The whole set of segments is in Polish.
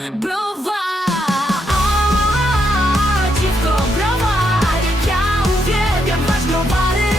Browar, dziwko browar Ja uwielbiam wasz browary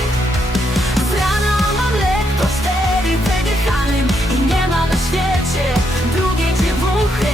Z rana mam lekko cztery wegechanym I nie ma na świecie drugiej dziewuchy.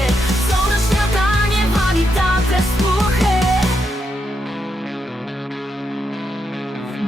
Są na śniadanie wali tamte spuchy.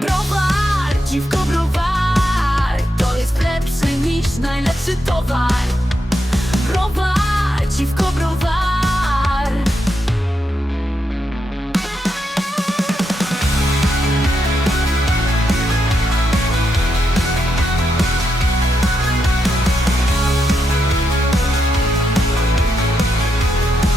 Browar, dziwko browar To jest lepszy niż najlepszy towar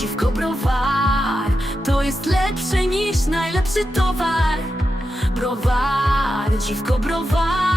Dziwko browar. To jest lepsze niż najlepszy towar. Browar, dziwko browar